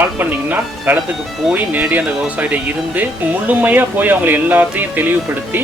கால் பண்ணீங்கன்னா களத்துக்கு போய் நேரடியாக அந்த விவசாயிகிட்ட இருந்து முழுமையாக போய் அவங்களை எல்லாத்தையும் தெளிவுபடுத்தி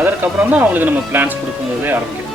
அதற்கப்புறம் தான் அவங்களுக்கு நம்ம பிளான்ஸ் கொடுக்கும்போதே ஆரம்பிக்கும்.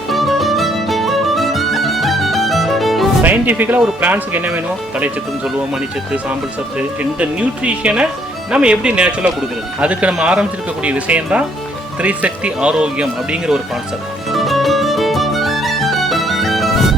சயின்டிஃபிக்கலாக ஒரு பிளான்ஸுக்கு என்ன வேணும்? தலைச்சத்துன்னு சொல்லுவோம் மணிச்சத்து சாம்பல் சத்து இந்த நியூட்ரிஷனை நம்ம எப்படி நேச்சுரலாக கொடுக்குறது? அதுக்கு நம்ம ஆரம்பிச்சிருக்கக்கூடிய விஷயம்தான் திரிசக்தி ஆரோக்கியம் அப்படிங்கிற ஒரு கான்செப்ட்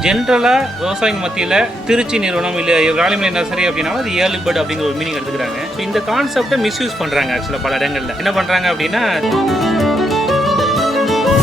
ஜென்ரலாக விவசாயிங்க மத்தியில் திருச்சி நிறுவனம் இல்லை வேலைமலை நர்சரி அப்படின்னா அது ஏர்லி பேர்ட் அப்படிங்கிற ஒரு மீனிங் எடுத்துக்கிறாங்க. ஸோ இந்த கான்செப்டை மிஸ்யூஸ் பண்ணுறாங்க ஆக்சுவலாக பல இடங்களில். என்ன பண்ணுறாங்க அப்படின்னா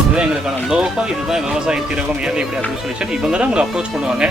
இதுதான் எங்களுக்கான லோகம் இதுதான் விவசாய திரவம் ஏன் இப்படி அப்படின்னு சொல்லி இவங்க தான் உங்களை அப்ரோச் பண்ணுவாங்க.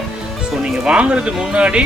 ஸோ நீங்கள் வாங்குறதுக்கு முன்னாடி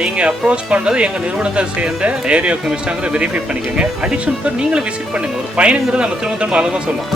நீங்கள் அப்ரோச் பண்ணுறது எங்கள் நிறுவனத்தை சேர்ந்த ஏரியா கெமிஸ்டாங்கிற வெரிஃபை பண்ணிக்கோங்க. அடிஷனல் நீங்களும் விசிட் பண்ணுங்கள் ஒரு பயனுங்கிறது நம்ம திரும்ப திரும்ப அழகாக சொல்லலாம்.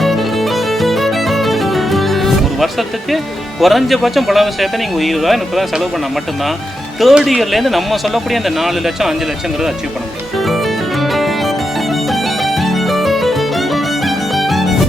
ஒரு வருஷத்துக்கு குறைஞ்சபட்சம் பல விஷயத்தை நீங்கள் ஒரு இருபதாயிரம் முப்பதாயிரம் செலவு பண்ணால் மட்டும்தான் தேர்ட் இயர்லேருந்து நம்ம சொல்லக்கூடிய அந்த நாலு லட்சம் அஞ்சு லட்சங்கிறத அச்சீவ் பண்ண முடியும்.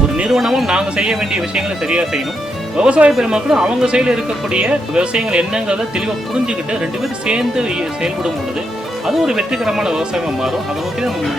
ஒரு நிறுவனமும் நாங்கள் செய்ய வேண்டிய விஷயங்களை சரியாக செய்யணும். விவசாய பெருமக்களும் அவங்க சைடில் இருக்கக்கூடிய விவசாயங்கள் என்னங்கிறத தெளிவாக புரிஞ்சுக்கிட்டு ரெண்டு பேரும் சேர்ந்து செயல்படும் பொழுது அது ஒரு வெற்றிகரமான விவசாயமாக மாறும். அதை நோக்கி தான் நம்ம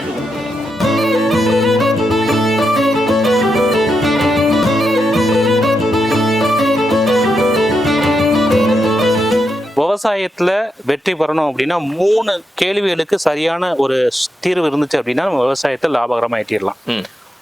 விவசாயத்தில் வெற்றி பெறணும் அப்படின்னா மூணு கேள்விகளுக்கு சரியான ஒரு தீர்வு இருந்துச்சு அப்படின்னா நம்ம விவசாயத்தை லாபகரமாக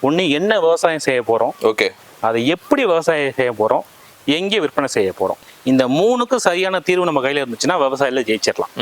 ஒன்று என்ன விவசாயம் செய்ய போகிறோம் ஓகே. அதை எப்படி விவசாயம் செய்ய போகிறோம் எங்கே விற்பனை செய்ய போகிறோம் இந்த மூணுக்கும் சரியான தீர்வு நம்ம கையில் இருந்துச்சுன்னா விவசாயத்தில் ஜெயிச்சிடலாம்.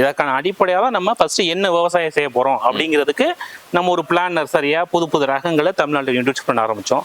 இதற்கான அடிப்படையாக தான் நம்ம ஃபஸ்ட்டு என்ன விவசாயம் செய்ய போகிறோம் அப்படிங்கிறதுக்கு நம்ம ஒரு பிளான் நர்சரியாக புது புது ரகங்களை தமிழ்நாட்டில் இன்ட்ரடியூஸ் பண்ண ஆரம்பித்தோம்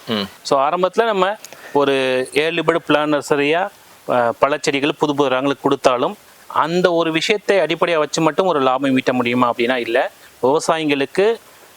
ஸோ ஆரம்பத்தில் நம்ம ஒரு ஏர்லி பேர்டு பிளான் நர்சரியாக பழச்செடிகள் புது புது ரகங்களுக்கு கொடுத்தாலும் அந்த ஒரு விஷயத்தை அடிப்படையாக வச்சு மட்டும் ஒரு லாபம் ஈட்ட முடியுமா அப்படின்னா இல்லை. விவசாயிங்களுக்கு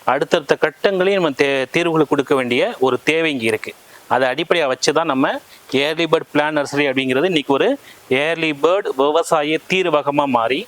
அடுத்தடுத்த கட்டங்களையும் நம்ம தே தீர்வுகளை கொடுக்க வேண்டிய ஒரு தேவை இங்கே இருக்குது அதை அடிப்படையாக வச்சு தான் நம்ம ஏர்லி பேர்ட் பிளான் நர்சரி அப்படிங்கிறது இன்றைக்கி ஒரு ஏர்லி பேர்ட் விவசாய தீர்வகமாக மாறி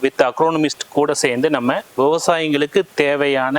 வித் அக்ரோனமிஸ்ட் கூட சேர்ந்து நம்ம விவசாயிங்களுக்கு தேவையான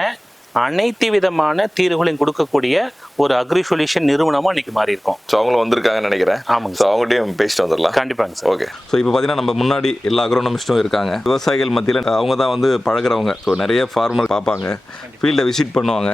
அனைத்து விதமான தீர்வுகளையும் கொடுக்கக்கூடிய ஒரு அக்ரி சொல்யூஷன் நிறுவனமாக இன்னைக்கு மாறி இருக்கோம் ஸோ அவங்களும் வந்திருக்காங்கன்னு நினைக்கிறேன். ஆமாங்க ஸோ அவங்ககிட்டயும் பேசிட்டு வந்துடலாம். கண்டிப்பாங்க சார். ஓகே ஸோ இப்போ பார்த்தீங்கன்னா நம்ம முன்னாடி எல்லா அக்ரோனமிஸ்ட்டும் இருக்காங்க. விவசாயிகள் மத்தியில் அவங்க தான் வந்து பழகுறவங்க. ஸோ நிறைய ஃபார்மர் பார்ப்பாங்க. ஃபீல்டை விசிட் பண்ணுவாங்க.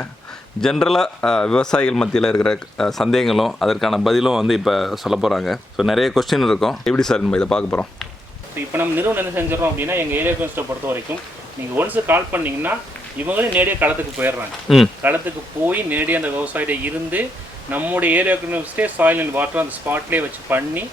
ஜென்ரலாக விவசாயிகள் மத்தியில் இருக்கிற சந்தேகங்களும் அதற்கான பதிலும் வந்து இப்போ சொல்ல போகிறாங்க ஸோ நிறைய கொஸ்டின் இருக்கும். எப்படி சார் நம்ம இதை பார்க்க போகிறோம் இப்போ நம்ம நிறுவனம் என்ன செஞ்சிடறோம் அப்படின்னா எங்கள் ஏரியா பொறுத்த வரைக்கும் நீங்கள் ஒன்ஸ் கால் பண்ணீங்கன்னா இவங்களே நேரடியாக களத்துக்கு போயிடுறாங்க. களத்துக்கு போய் நேரடியாக அந்த விவசாயிட்ட இருந்து நம்முடைய ஏரியா கன்ஸ்டே சாயில் அண்ட் வாட்டர் அந்த ஸ்பாட்லேயே வச்சு பண்ணி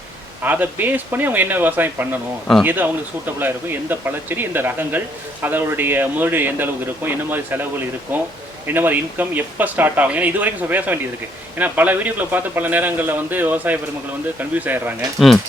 அதை பேஸ் பண்ணி அவங்க என்ன விவசாயம் பண்ணணும்? எது அவங்களுக்கு சூட்டபுளாக இருக்கும்? எந்த பழச்செடி எந்த ரகங்கள் அதனுடைய முதலீடு எந்த அளவுக்கு இருக்கும்? என்ன மாதிரி செலவுகள் இருக்கும்? என்ன மாதிரி இன்கம் எப்போ ஸ்டார்ட் ஆகும்? ஏன்னா இது வரைக்கும் பேச வேண்டியது இருக்கு. ஏன்னா பல வீடியோக்களை பார்த்து பல நேரங்களில் வந்து விவசாய பெருமக்கள் வந்து கன்ஃபியூஸ் ஆயிடுறாங்க.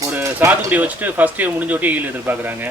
ஒரு சாதுபடியை வச்சுட்டு ஃபர்ஸ்ட் இயர் முடிஞ்ச ஒட்டியே ஈல் எதிர்பார்க்குறாங்க.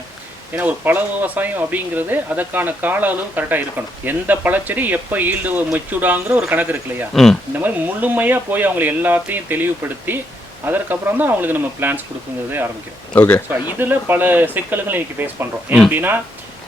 ஏன்னா ஒரு பழ விவசாயம் அப்படிங்கிறது அதற்கான கால அளவு கரெக்டாக இருக்கணும். எந்த பழச்செடி எப்போ ஈல்டு மெச்சூர்டாங்கிற ஒரு கணக்கு இருக்கு இல்லையா? இந்த மாதிரி முழுமையாக போய் அவங்களை எல்லாத்தையும் தெளிவுபடுத்தி அதற்கப்புறம் தான் அவங்களுக்கு நம்ம பிளான்ஸ் கொடுக்குங்கிறதே ஆரம்பிக்கிறோம். ஓகே ஸோ இதில் பல சிக்கல்கள் இன்னைக்கு ஃபேஸ் பண்ணுறோம்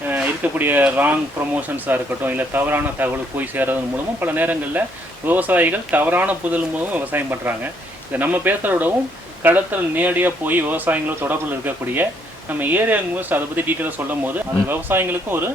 அஹ், இருக்கக்கூடிய ராங் ப்ரொமோஷன்ஸாக இருக்கட்டும் இல்லை தவறான தகவல் போய் சேர்றதன் மூலமும் பல நேரங்களில் விவசாயிகள் தவறான புதல் மூலமும் விவசாயம் பண்ணுறாங்க இதை நம்ம பேசுகிறத விடவும் களத்தில் நேரடியாக போய் விவசாயிகளோட தொடர்பில் இருக்கக்கூடிய நம்ம ஏரியா இன்வெஸ்ட் அதை பற்றி டீட்டெயிலாக சொல்லும் போது அது விவசாயிகளுக்கும் ஒரு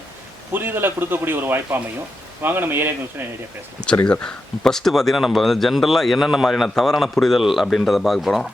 புரிதலை கொடுக்கக்கூடிய ஒரு வாய்ப்பு அமையும். வாங்க நம்ம ஏரியா இன்வெஸ்ட் நேரடியாக பேசலாம். சரிங்க சார். ஃபஸ்ட்டு பார்த்தீங்கன்னா நம்ம வந்து ஜென்ரலாக என்னென்ன மாதிரியான தவறான புரிதல் அப்படின்றத பார்க்க போகிறோம்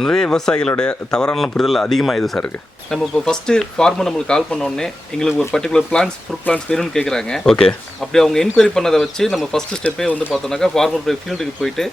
நிறைய விவசாயிகளுடைய தவறான புரிதல் அதிகமாக இது சார் இருக்குது நம்ம இப்போ ஃபஸ்ட்டு ஃபார்மர் நம்மளுக்கு கால் பண்ண உடனே எங்களுக்கு ஒரு பர்டிகுலர் பிளான்ஸ் ஃப்ரூட் பிளான்ஸ் வேணும்னு கேட்குறாங்க ஓகே அப்படி அவங்க என்கொயரி பண்ணதை வச்சு நம்ம ஃபஸ்ட்டு ஸ்டெப்பே வந்து பார்த்தோம்னாக்கா ஃபார்மர் ஃபீல்டுக்கு போயிட்டு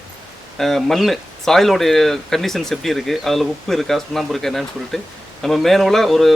மண் சாயிலோடைய கண்டிஷன்ஸ் எப்படி இருக்குது அதில் உப்பு இருக்கா சுண்ணாம்பு இருக்கா என்னன்னு சொல்லிட்டு நம்ம மேனுவலாக ஒரு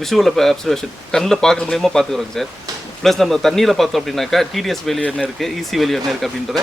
விஷுவல் அப்சர்வேஷன் கண்ணில் பார்க்குற மூலியமாக பார்த்துக்குறோங்க சார். ப்ளஸ் நம்ம தண்ணியில் பார்த்தோம் அப்படின்னாக்கா டிடிஎஸ் வேல்யூ என்ன இருக்குது ஈசி வேல்யூ என்ன இருக்குது அப்படின்றத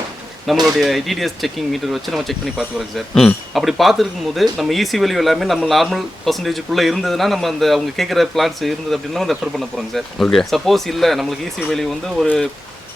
நம்மளுடைய டிடிஎஸ் செக்கிங் மீட்டர் வச்சு நம்ம செக் பண்ணி பார்த்துக்குறோங்க சார். அப்படி பார்த்துருக்கும் போது நம்ம ஈஸி வேல்யூ எல்லாமே நம்ம நார்மல் பர்சன்டேஜுக்குள்ளே இருந்ததுன்னா நம்ம அந்த அவங்க கேட்குற பிளான்ஸ் இருந்தது அப்படின்னா ரெஃபர் பண்ண போகிறோங்க சார். சப்போஸ் இல்லை நம்மளுக்கு ஈஸி வேல்யூ வந்து ஒரு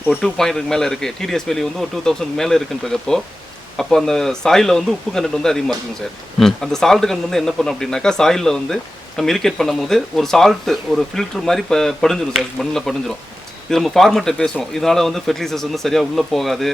ஒரு டூ பாயிண்ட்க்கு மேலே இருக்குது டிடிஎஸ் வேல்யூ வந்து ஒரு டூ தௌசண்ட் மேலே இருக்குன்றப்போ அப்போ அந்த சாயிலில் வந்து உப்பு கண்டென்ட் வந்து அதிகமாக இருக்குங்க சார். அந்த சால்ட் கண்டென்ட் வந்து என்ன பண்ணும் அப்படின்னாக்கா சாயிலில் வந்து நம்ம இரிகேட் பண்ணும்போது ஒரு சால்ட் ஒரு ஃபில்டர் மாதிரி ப படிஞ்சிடும் சார். மண்ணில் படிஞ்சிடும் இது நம்ம ஃபார்மேட்டை பேசுகிறோம் இதனால வந்து ஃபெர்டிலைசர்ஸ் வந்து சரியாக உள்ளே போகாது.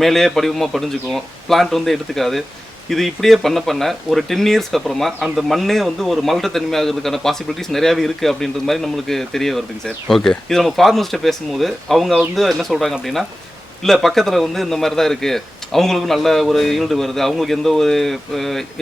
மேலேயே படிவமாக படிஞ்சுக்கும். பிளான்ட் வந்து எடுத்துக்காது. இது இப்படியே பண்ண பண்ண ஒரு டென் இயர்ஸ்க்கு அப்புறமா அந்த மண்ணே வந்து ஒரு மலட்டுத்தன்மை ஆகிறதுக்கான பாசிபிலிட்டிஸ் நிறையாவே இருக்குது அப்படின்றது மாதிரி நம்மளுக்கு தெரிய வருதுங்க சார். ஓகே. இது நம்ம ஃபார்மர்ஸ்ட்டை பேசும்போது அவங்க வந்து என்ன சொல்கிறாங்க அப்படின்னா இல்லை பக்கத்தில் வந்து இந்த மாதிரி தான் இருக்குது அவங்களுக்கும் நல்ல ஒரு ஈல்டு வருது. அவங்களுக்கு எந்த ஒரு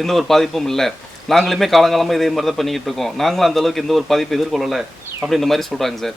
எந்த ஒரு பாதிப்பும் இல்லை. நாங்களுமே காலங்காலமாக இதே மாதிரி தான் பண்ணிக்கிட்டு இருக்கோம். நாங்களும் அந்த அளவுக்கு எந்த ஒரு பாதிப்பும் எதிர்கொள்ளலை அப்படின்ற மாதிரி சொல்கிறாங்க சார்.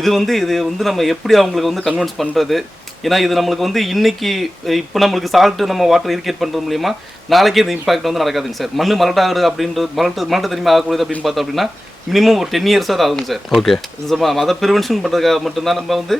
இது வந்து இது வந்து நம்ம எப்படி அவங்களுக்கு வந்து கன்வின்ஸ் பண்ணுறது ஏன்னா இது நம்மளுக்கு வந்து இன்னைக்கு இப்போ நம்மளுக்கு சால்ட்டு நம்ம வாட்டர் இரிகேட் பண்ணுறது மூலியமா நாளைக்கே இந்த இம்பாக்ட் வந்து நடக்காதுங்க சார். மண்ணு மலட்டாகுது அப்படின்றது மலட்டு மலட்டு தனிமை ஆகக்கூடியது அப்படின்னு பார்த்தோம் அப்படின்னா மினிமம் ஒரு டென் இயர்ஸாக ஆகுங்க சார். ஓகே சும்மா அதை ப்ரிவென்ஷன் பண்ணுறதுக்காக மட்டும்தான் நம்ம வந்து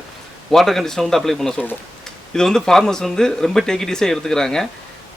வாட்டர் கண்டிஷனை வந்து அப்ளை பண்ண சொல்கிறோம் இது வந்து ஃபார்மர்ஸ் வந்து ரொம்ப டேக் இட் ஈஸியாக எடுத்துக்கிறாங்க.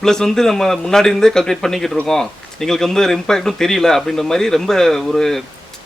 ப்ளஸ் வந்து நம்ம முன்னாடி இருந்தே கல்குலேட் பண்ணிக்கிட்டு இருக்கோம். எங்களுக்கு வந்து ஒரு இம்பாக்ட்டும் தெரியல அப்படின்ற மாதிரி ரொம்ப ஒரு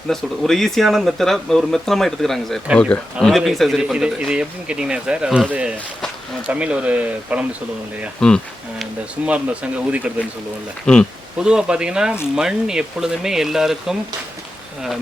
என்ன சொல்கிறது ஒரு ஈஸியான மெத்தடா ஒரு மெத்தனமாக எடுத்துக்கிறாங்க சார். ஓகே இது எப்படிங்க சார் சரி இது பண்ணுறது இது எப்படின்னு கேட்டிங்கன்னா சார் அதாவது நம்ம தமிழ்ல ஒரு பழமொழி சொல்லுவோம் இல்லையா? இந்த சும்மா இருந்த சங்க ஊதிக்கிறதுன்னு சொல்லுவோம்ல. ம். பொதுவாக பார்த்தீங்கன்னா மண் எப்பொழுதுமே எல்லாருக்கும்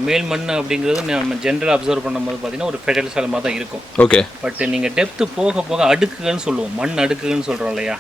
மேல் மண் அப்படிங்கிறது நம்ம ஜென்ரலாக அப்சர்வ் பண்ணும்போது பார்த்தீங்கன்னா ஒரு ஃபெடல் சாலமாக தான் இருக்கும். ஓகே பட் நீங்கள் டெப்த்து போக போக அடுக்குகள்னு சொல்லுவோம். மண் அடுக்குகள்னு சொல்கிறோம் இல்லையா?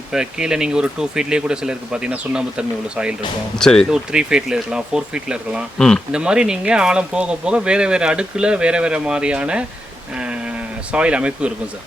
இப்போ கீழே நீங்கள் ஒரு டூ ஃபீட்லேயே கூட சிலருக்கு பார்த்தீங்கன்னா சுண்ணாம்பு தன்மை உள்ள சாயில் இருக்கும். சரி. இது ஒரு த்ரீ ஃபீட்டில் இருக்கலாம் ஃபோர் ஃபீட்டில் இருக்கலாம். இந்த மாதிரி நீங்கள் ஆழம் போக போக வேறு வேறு அடுக்கில் வேறு வேறு மாதிரியான சாயில் அமைப்பு இருக்கும் சார்.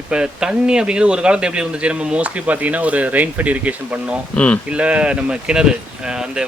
இப்போ தண்ணி அப்படிங்கிறது ஒரு காலத்து எப்படி இருந்துச்சு? நம்ம மோஸ்ட்லி பார்த்தீங்கன்னா ஒரு ரெயின்ஃபெட் இரிகேஷன் பண்ணோம். இல்லை நம்ம கிணறு அந்த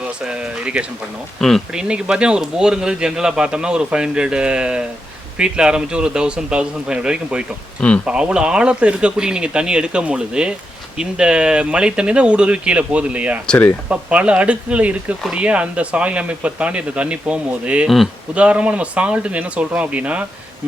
இரிகேஷன் பண்ணோம். பட் இன்னைக்கு பார்த்தீங்கன்னா ஒரு போருங்கிறது ஜென்ரலாக பார்த்தோம்னா ஒரு ஃபைவ் ஹண்ட்ரட் ஃபீட்டில் ஆரம்பிச்சு ஒரு தௌசண்ட் தௌசண்ட் ஃபைவ் ஹண்ட்ரட் வரைக்கும் போயிட்டோம். இப்போ அவ்வளோ ஆழத்தில் இருக்கக்கூடிய நீங்கள் தண்ணி எடுக்கும் பொழுது இந்த மழை தண்ணி தான் ஊடுருவி கீழே போகுது இல்லையா? சரி. அப்போ பல அடுக்குல இருக்கக்கூடிய அந்த சாயில் அமைப்பை தாண்டி அந்த தண்ணி போகும்போது உதாரணமாக நம்ம சால்ட்னு என்ன சொல்கிறோம் அப்படின்னா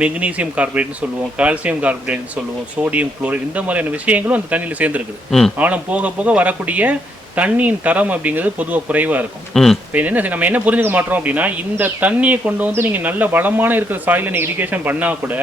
மெக்னீசியம் கார்பரேட்னு சொல்லுவோம் கால்சியம் கார்பரேட்னு சொல்லுவோம் சோடியம் குளோரைட் இந்த மாதிரியான விஷயங்களும் அந்த தண்ணியில் சேர்ந்துருக்குது. ஆழம் போக போக வரக்கூடிய தண்ணியின் தரம் அப்படிங்கிறது பொதுவாக குறைவாக இருக்கும். இப்போ என்ன நம்ம என்ன புரிஞ்சுக்க மாட்டோம் அப்படின்னா இந்த தண்ணியை கொண்டு வந்து நீங்கள் நல்ல வளமான இருக்கிற சாயில நீங்கள் இரிகேஷன் பண்ணால் கூட.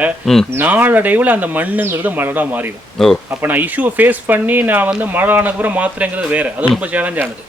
நாளடைவில் அந்த மண்ணுங்கிறது மலடாக மாறிடும். அப்போ நான் இஷ்யூவை ஃபேஸ் பண்ணி நான் வந்து மழை ஆனதுக்கப்புறம் மாத்துறேங்கிறது வேற. அது ரொம்ப சேலஞ்ச் ஆனது.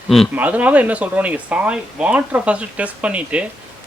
அதனால என்ன சொல்றோம் நீங்க சாய் வாட்டரை ஃபர்ஸ்ட் டெஸ்ட் பண்ணிட்டு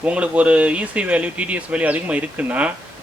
உங்களுக்கு ஒரு இசி வேல்யூ டிடிஎஸ் வேல்யூ அதிகமாக இருக்குன்னா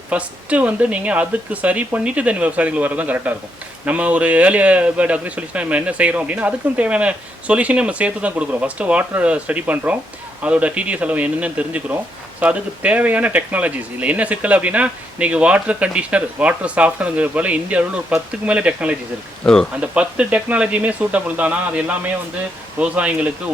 ஃபஸ்ட்டு வந்து நீங்கள் அதுக்கு சரி பண்ணிட்டு தென் விவசாயிகள் வரது தான் கரெக்டாக இருக்கும். நம்ம ஒரு ஏர்லி பேர்ட் அக்ரி சொல்யூஷன் நம்ம என்ன செய்கிறோம் அப்படின்னா அதுக்கும் தேவையான சொல்யூஷன் நம்ம சேர்த்து தான் கொடுக்குறோம். ஃபஸ்ட்டு வாட்டர் ஸ்டடி பண்ணுறோம் அதோட டிடிஎஸ் அளவு என்னென்னு தெரிஞ்சுக்கிறோம். ஸோ அதுக்கு தேவையான டெக்னாலஜிஸ் இல்லை என்ன சிக்கல் அப்படின்னா இன்னைக்கு வாட்டர் கண்டிஷனர் வாட்டர் சாஃப்ட்னருங்கிற போல இந்திய அளவில் ஒரு பத்துக்கு மேலே டெக்னாலஜிஸ் இருக்குது அந்த பத்து டெக்னாலஜியுமே சூட்டபிள் தானா? அது எல்லாமே வந்து விவசாயிங்களுக்கு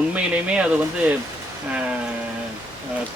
உண்மையிலேயுமே அது வந்து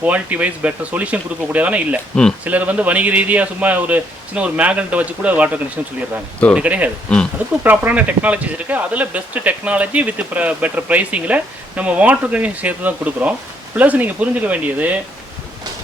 குவாலிட்டி வைஸ் பெட்டர் சொல்யூஷன் கொடுக்கக்கூடியதானே இல்லை. சிலர் வந்து வணிக ரீதியாக சும்மா ஒரு சின்ன ஒரு மேக்னெட்டை வச்சு கூட வாட்டர் கண்டிஷன் சொல்லிடுறாங்க. அது கிடையாது. அதுக்கும் ப்ராப்பரான டெக்னாலஜிஸ் இருக்கு அதில் பெஸ்ட் டெக்னாலஜி வித் பெட்டர் ப்ரைஸிங்கில் நம்ம வாட்டர் கண்டிஷன் சேர்த்து தான் கொடுக்குறோம் ப்ளஸ் நீங்கள் புரிஞ்சுக்க வேண்டியது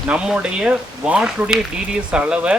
நம்முடைய வாட்டருடைய டிடிஎஸ் அளவை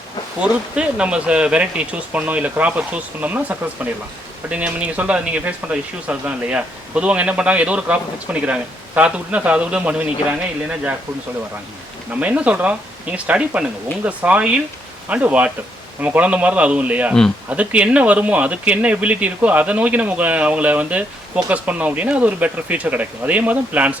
பொறுத்து நம்ம வெரைட்டி சூஸ் பண்ணோம் இல்லை கிராப்பை சூஸ் பண்ணோம்னா சக்ஸஸ் பண்ணிடலாம். பட் நம்ம நீங்கள் சொல்கிற நீங்கள் ஃபேஸ் பண்ணுற இஷ்யூஸ் அதுதான் இல்லையா? பொதுவாக என்ன பண்ணுறாங்க ஏதோ ஒரு கிராப்பை ஃபிக்ஸ் பண்ணிக்கிறாங்க. சாத்துக்குட்டினா சாத்துக்குட்டி மனுவி நிற்கிறாங்க இல்லைன்னா ஜாக் சொல்லி வர்றாங்க. நம்ம என்ன சொல்கிறோம் நீங்கள் ஸ்டடி பண்ணுங்கள் உங்கள் சாயில் அண்டு வாட்டர் நம்ம குழந்த மாதிரி தான் அதுவும் இல்லையா? அதுக்கு என்ன வருமோ அதுக்கு என்ன எபிலிட்டி இருக்கோ அதை நோக்கி நம்ம அவங்கள வந்து ஃபோக்கஸ் பண்ணோம் அப்படின்னா அது ஒரு பெட்டர் ஃபியூச்சர் கிடைக்கும். அதே மாதிரி தான் பிளான்ஸ்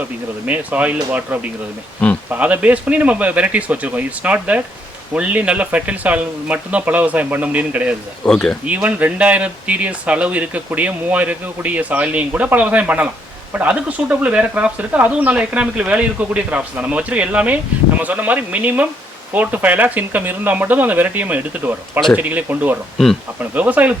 அப்படிங்கிறதுமே சாயில் வாட்டர் அப்படிங்கிறதுமே. இப்போ அதை பேஸ் பண்ணி நம்ம வெரைட்டிஸ் வச்சுருக்கோம். இட்ஸ் நாட் தட் ஒன்லி நல்ல ஃபெர்டைல் சாயில் மட்டும்தான் பல விவசாயம் பண்ண முடியும்னு கிடையாது. ஓகே ஈவன் ரெண்டாயிரம் டிடிஎஸ் அளவு இருக்கக்கூடிய மூவாயிரம் இருக்கக்கூடிய சாயிலையும் கூட பல விவசாயம் பண்ணலாம். பட் அதுக்கு சூட்டபிள் வேற கிராப்ஸ் இருக்கு. அதுவும் நல்ல எக்கனாமிக்கல் வேலை இருக்கக்கூடிய கிராப்ஸ் தான். நம்ம வச்சிருக்க எல்லாமே நம்ம சொன்ன மாதிரி minimum four to five lakhs income இருந்தால் மட்டும் அந்த வெரைட்டியை நம்ம எடுத்துட்டு வரோம். பல செடிகளே கொண்டு வரோம். அப்போ விவசாயிகள்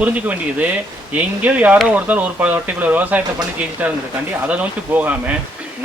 புரிஞ்சுக்க வேண்டியது எங்கேயோ யாரோ ஒருத்தர் ஒரு பர்டிகுலர் விவசாயத்தை பண்ணி ஜெயிச்சிட்டாருங்கிறக்காண்டி அதை நோக்கி போகாம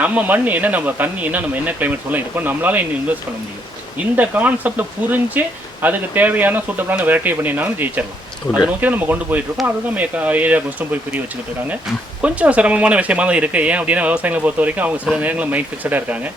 நம்ம மண் என்ன நம்ம தண்ணி என்ன நம்ம என்ன கிளைமேட் சொல்ல இருக்கோம் நம்மளால இன்னும் இன்வெஸ்ட் பண்ண முடியும். இந்த கான்செப்ட்ல புரிஞ்சு அதுக்கு தேவையான சூட்டபிளான வெரைட்டியை பண்ணினாலும் ஜெயிச்சிடலாம். அதை நோக்கி நம்ம கொண்டு போயிட்டு இருக்கோம் அதுதான் நம்ம ஏரியா கொஞ்சம் போய் புரிய வச்சுக்கிட்டு இருக்காங்க. கொஞ்சம் சிரமமான விஷயமா தான் இருக்கு. ஏன் அப்படின்னா விவசாயிகளை பொறுத்த வரைக்கும் அவங்க சில நேரங்களில் மைண்ட் ஃபிக்ஸடாக இருக்காங்க.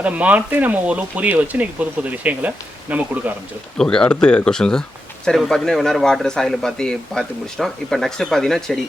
அதை மாற்றி நம்ம ஒரு புரிய வச்சு இன்னைக்கு புது புது விஷயங்களை நம்ம கொடுக்க ஆரம்பிச்சிருக்கோம். ஓகே அடுத்த கொஸ்டின் சார் சரி இப்போ பார்த்தீங்கன்னா இவ்வளோ நேரம் வாட்டர் சாயில் பார்த்து பார்த்து முடிச்சிட்டோம். இப்போ நெக்ஸ்ட் பார்த்தீங்கன்னா செடி.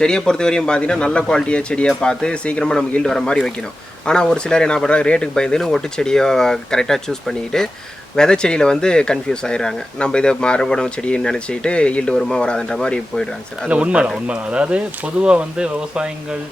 செடியை பொறுத்த வரையும் பார்த்தீங்கன்னா நல்ல குவாலிட்டியாக செடியை பார்த்து சீக்கிரமாக நமக்கு ஈல்டு வர மாதிரி வைக்கணும். ஆனால் ஒரு சிலர் என்ன பண்ணுறாங்க ரேட்டுக்கு பயந்துன்னு ஒட்டு செடியை கரெக்டாக சூஸ் பண்ணிக்கிட்டு விதை செடியில் வந்து கன்ஃபியூஸ் ஆயிடுறாங்க. நம்ம இதை மறுபடம் செடின்னு நினச்சிக்கிட்டு ஈல்டு வருமா வராதுன்ற மாதிரி போயிடுறாங்க சார். இல்லை உண்மைதான் உண்மைதான். அதாவது பொதுவாக வந்து விவசாயிகள்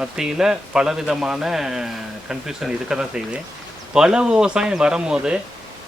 மத்தியில் பலவிதமான கன்ஃபியூஷன் இருக்க தான் செய்யுது. பல விவசாயம் வரும்போது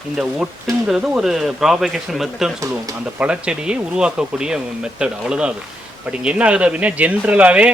இந்த ஒட்டுங்கிறது ஒரு ப்ராபகேஷன் மெத்தட்னு சொல்லுவோம். அந்த பழச்செடியை உருவாக்கக்கூடிய மெத்தட் அவ்வளோதான் அது. பட் இங்கே என்ன ஆகுது அப்படின்னா ஜென்ரலாகவே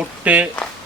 ஒட்டு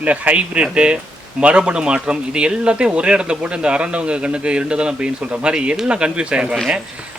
இல்லை ஹைப்ரிட்டு மரபணு மாற்றம் இது எல்லாத்தையும் ஒரே இடத்துல போட்டு இந்த அரண்டவங்க கண்ணுக்கு இருண்டதெல்லாம் பெயின் சொல்கிற மாதிரி எல்லாம் கன்ஃபியூஸ் ஆகிடுறாங்க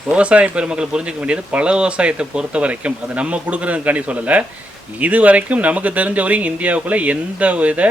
விவசாய பெருமக்கள் புரிஞ்சிக்க வேண்டியது பல விவசாயத்தை பொறுத்த வரைக்கும். அது நம்ம கொடுக்குறதுக்காண்டி சொல்லலை. இது வரைக்கும் நமக்கு தெரிஞ்ச வரைக்கும் இந்தியாவுக்குள்ளே எந்த வித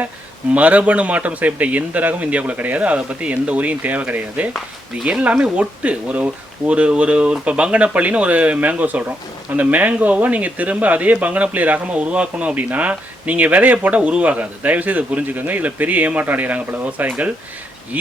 மரபணு மாற்றம் செய்யப்பட்ட எந்த ரகம் இந்தியாவுக்குள்ள கிடையாது. அதை பற்றி எந்த உரியும் தேவை கிடையாது. இது எல்லாமே ஒட்டு. ஒரு ஒரு ஒரு இப்போ பங்கனப்பள்ளின்னு ஒரு மேங்கோ சொல்கிறோம் அந்த மேங்கோவை நீங்கள் திரும்ப அதே பங்கனப்பள்ளி ரகமாக உருவாக்கணும் அப்படின்னா நீங்கள் விதையை போட்டால் உருவாகாது. தயவுசெய்து புரிஞ்சுக்கோங்க. இதில் பெரிய ஏமாற்றம் அடைகிறாங்க பல விவசாயிகள்.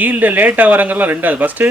ஈல்டு லேட்டாக வரங்கிறலாம் ரெண்டாவது ஃபஸ்ட்டு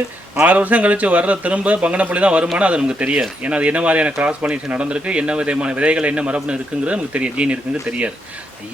ஆறு வருஷம் கழித்து வர்ற திரும்ப பங்கனப்பள்ளி தான் வருமானம் அது நமக்கு தெரியாது. ஏன்னா அது என்ன மாதிரியான கிராஸ் பாலினேஷன் நடந்திருக்கு என்ன விதமான விதைகள் என்ன மரபணு இருக்குங்கிறது நமக்கு தெரியாது ஜீன் இருக்குங்கிறது தெரியாது.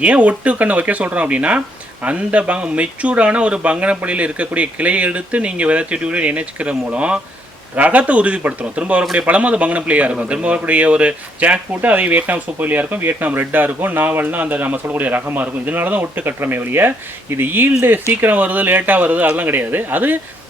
ஏன் ஒட்டு கண்ணை வைக்க சொல்கிறோம் அப்படின்னா அந்த பங் மெச்சூர்டான ஒரு பங்கனப்பள்ளியில் இருக்கக்கூடிய கிளையை எடுத்து நீங்கள் விதைச்சிட்டு இணைச்சிக்கிற மூலம் ரகத்தை உறுதிப்படுத்துறோம். திரும்ப வரக்கூடிய பழமும் அது பங்கனப்பள்ளியாக இருக்கும். திரும்ப வரக்கூடிய ஒரு ஜாக் போட்டு அதே வியட்நாம் சூப்பர்லியாக இருக்கும். வியட்நாம் ரெட்டாக இருக்கும். நாவல்னா அந்த நம்ம சொல்லக்கூடிய ரகமாக இருக்கும். இதனால தான் ஒட்டு கட்டுறமே ஒழிய இது ஈல்டு சீக்கிரம் வருது லேட்டாக வருது அதெல்லாம் கிடையாது. அது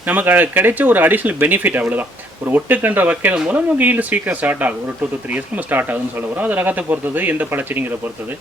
நமக்கு கிடைச்ச ஒரு அடிஷ்னல் பெனிஃபிட் அவ்வளவுதான். ஒரு ஒட்டுக்கன்ற வைக்கிறது மூலம் நமக்கு ஈல்டு சீக்கிரம் ஸ்டார்ட் ஆகும். ஒரு டூ to த்ரீ இயர்ஸ் நம்ம ஸ்டார்ட் ஆகுதுன்னு சொல்ல வரோம் அது ரகத்தை பொறுத்தது எந்த பழச்செடிங்கிற பொறுத்தது.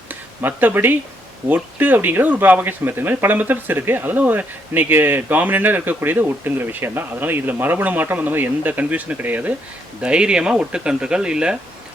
மற்றபடி ஒட்டு அப்படிங்கிற ஒரு ப்ராபகேஷன் மெத்தட் மாதிரி பல மெத்தட்ஸ் இருக்குது அதில் இன்னைக்கு டாமினண்டாக இருக்கக்கூடியது ஒட்டுங்கிற விஷயம் தான் அதனால் இதில் மரபணு மாற்றம் அந்த மாதிரி எந்த கன்ஃபியூஷனும் கிடையாது. தைரியமாக ஒட்டுக்கன்றுகள் இல்லை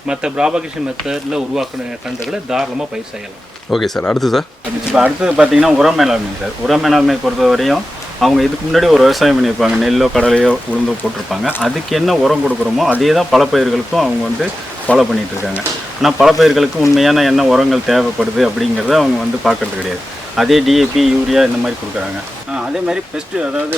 மற்ற ப்ராபகேஷன் மெத்தடில் உருவாக்கின கன்றுகளை தாராளமாக பயிர் செய்யலாம். ஓகே சார் அடுத்து சார் இப்போ அடுத்தது பார்த்தீங்கன்னா உர மேலாண்மை சார் உர மேலாண்மை பொறுத்த வரையும் அவங்க இதுக்கு முன்னாடி ஒரு விவசாயம் பண்ணியிருப்பாங்க. நெல்லோ கடலையோ உளுந்தோ போட்டிருப்பாங்க. அதுக்கு என்ன உரம் கொடுக்குறோமோ அதே தான் பல பயிர்களுக்கும் அவங்க வந்து ஃபாலோ பண்ணிகிட்ருக்காங்க ஆனால் பல பயிர்களுக்கு உண்மையான என்ன உரங்கள் தேவைப்படுது அப்படிங்கிறத அவங்க வந்து பார்க்கறது கிடையாது. அதே டிஏபி யூரியா இந்த மாதிரி கொடுக்குறாங்க. அதே மாதிரி பெஸ்ட்டு அதாவது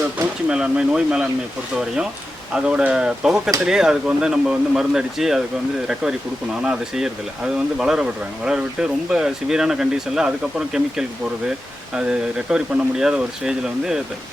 பூச்சி மேலாண்மை நோய் மேலாண்மை பொறுத்த வரையும் அதோட துவக்கத்திலே அதுக்கு வந்து நம்ம வந்து மருந்து அடித்து அதுக்கு வந்து ரெக்கவரி கொடுக்கணும். ஆனால் அதை செய்யறதில்ல. அது வந்து வளர விடுறாங்க. வளர விட்டு ரொம்ப சிவியரான கண்டிஷனில் அதுக்கப்புறம் கெமிக்கலுக்கு போகிறது அது ரெக்கவரி பண்ண முடியாத ஒரு ஸ்டேஜில் வந்து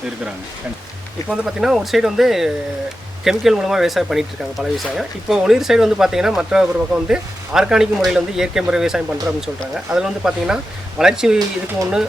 இருக்கிறாங்க. இப்போ வந்து பார்த்திங்கன்னா ஒரு சைடு வந்து கெமிக்கல் மூலமாக விவசாயம் பண்ணிகிட்டு இருக்காங்க பல விவசாயம். இப்போ ஒளிர் சைடு வந்து பார்த்தீங்கன்னா மற்ற ஒரு பக்கம் வந்து ஆர்கானிக் முறையில் வந்து இயற்கை முறை விவசாயம் பண்ணுறோம் அப்படின்னு சொல்கிறாங்க அதில் வந்து பார்த்தீங்கன்னா வளர்ச்சி இதுக்கு ஒன்று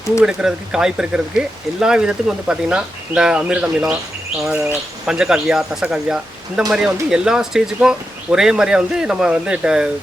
பூ எடுக்கிறதுக்கு காய் பெருக்கிறதுக்கு எல்லா விதத்துக்கும் வந்து பார்த்தீங்கன்னா இந்த அமிர்தமிலம் ஆஹ், பஞ்சகாவ்யா தசகாவ்யா இந்த மாதிரியே வந்து எல்லா ஸ்டேஜுக்கும் ஒரே மாதிரியா வந்து நம்ம வந்து ட-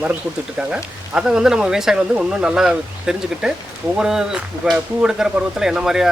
மருந்து கொடுத்துட்ருக்காங்க அதை வந்து நம்ம விவசாயிகள் வந்து இன்னும் நல்லா தெரிஞ்சுக்கிட்டு ஒவ்வொரு பூ எடுக்கிற பருவத்தில் என்ன மாதிரியா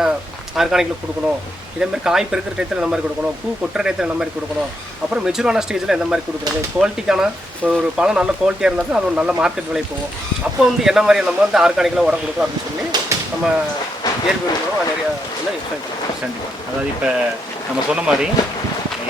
ஆர்கானிக்கில் கொடுக்கணும். இதேமாதிரி காய் பெருக்கிற டயத்தில் இந்த மாதிரி கொடுக்கணும். பூ கொட்டுற டயத்தில் இந்த மாதிரி கொடுக்கணும். அப்புறம் மெச்சூரான ஸ்டேஜில் எந்த மாதிரி கொடுக்குறது. குவாலிட்டிக்கான ஒரு பழம் நல்ல குவாலிட்டியாக இருந்தால் அது ஒரு நல்ல மார்க்கெட் விலை போகும். அப்போ வந்து என்ன மாதிரி நம்ம வந்து ஆர்கானிக்கில் உரம் கொடுக்கலாம் அப்படின்னு சொல்லி நம்ம இயற்கை அந்த நிறைய கண்டிப்பாக அதாவது இப்போ நம்ம சொன்ன மாதிரி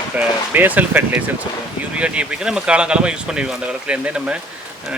இப்போ பேசல் ஃபெர்டிலைசர்னு சொல்லுவோம். யூரியா டிஎபிக்கு நம்ம காலங்காலமாக யூஸ் பண்ணிடுவோம் அந்த காலத்துலேருந்தே நம்ம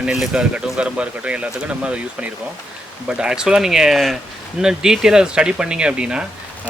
நெல்லுக்காக இருக்கட்டும் கரும்பாக இருக்கட்டும் எல்லாத்துக்கும் நம்ம அதை யூஸ் பண்ணியிருக்கோம். பட் ஆக்சுவலாக நீங்கள் இன்னும் டீட்டெயிலாக ஸ்டடி பண்ணீங்க அப்படின்னா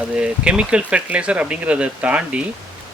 அது கெமிக்கல் ஃபெர்டிலைசர் அப்படிங்கிறத தாண்டி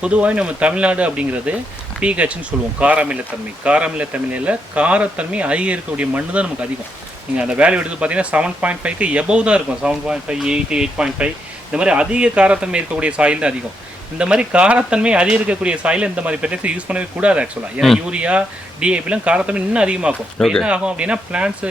பொதுவாக நம்ம தமிழ்நாடு அப்படிங்கிறது பிஹெச்னு சொல்லுவோம் காரமில்லத்தன்மை. காரமில்லத்தன்மையில் காரத்தன்மை அதிகம் இருக்கக்கூடிய மண்ணு தான் நமக்கு அதிகம். நீங்கள் அந்த வேல்யூ எடுத்து பார்த்தீங்கன்னா செவன் பாயிண்ட் ஃபைவ்க்கு எபவ் தான் இருக்கும். Seven point five eight eight point five இந்த மாதிரி அதிக காரத்தன்மை இருக்கக்கூடிய சாயில் தான் அதிகம். இந்த மாதிரி காரத்தன்மை அதிகரிக்கக்கூடிய சாயில் இந்த மாதிரி பெர்டிலைசர் யூஸ் பண்ணவே கூடாது ஆக்சுவலாக ஏன்னா யூரியா டிஏபிலாம் காரத்தன்மை இன்னும் அதிகமாகும். என்ன ஆகும் அப்படின்னா பிளான்ஸ்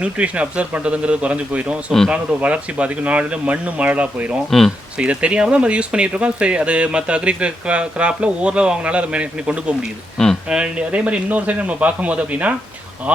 நியூட்ரிஷன் அப்சர்வ் பண்ணுறதுங்கிறது குறைஞ்சு போயிடும். ஸோ பிளானோட வளர்ச்சி பாதிக்கும். நாளில் மண்ணு மழலாக போயிடும் ஸோ இதை தெரியாம தான் நம்ம யூஸ் பண்ணிட்டு இருக்கோம். சரி அது மற்ற அக்ரிகல்ச்சர் கிராப்பில் ஓரளவு வாங்கினாலும் அதை மேனேஜ் பண்ணி கொண்டு போக முடியுது. அதே மாதிரி இன்னொரு சைடு நம்ம பார்க்கும்போது அப்படின்னா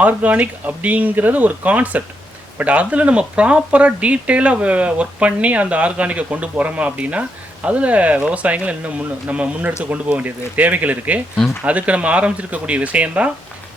ஆர்கானிக் அப்படிங்கிறது ஒரு கான்செப்ட் பட் அதில் நம்ம ப்ராப்பராக டீட்டெயிலாக ஒர்க் பண்ணி அந்த ஆர்கானிக்கை கொண்டு போகிறோமா அப்படின்னா அதில் விவசாயிகள் இன்னும் முன் நம்ம முன்னெடுத்து கொண்டு போக வேண்டியது தேவைகள் இருக்குது அதுக்கு நம்ம ஆரம்பிச்சிருக்கக்கூடிய விஷயம்தான்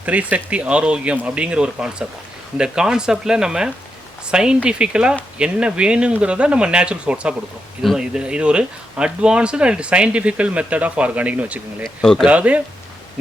திரிசக்தி ஆரோக்கியம் அப்படிங்கிற ஒரு கான்செப்ட் இந்த கான்செப்டில் நம்ம சயின்டிஃபிக்கலாக என்ன வேணுங்கிறத நம்ம நேச்சுரல் சோர்ஸாக கொடுக்குறோம். இது இது இது ஒரு advanced and scientifical method of ஆர்கானிக்னு வச்சுக்கோங்களேன். அதாவது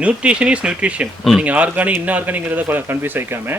நியூட்ரிஷன் இஸ் நியூட்ரிஷன் நீங்கள் ஆர்கானிக் இன்னும் ஆர்கானிக்ங்கிறத கன்ஃபியூஸ் ஆகிக்காம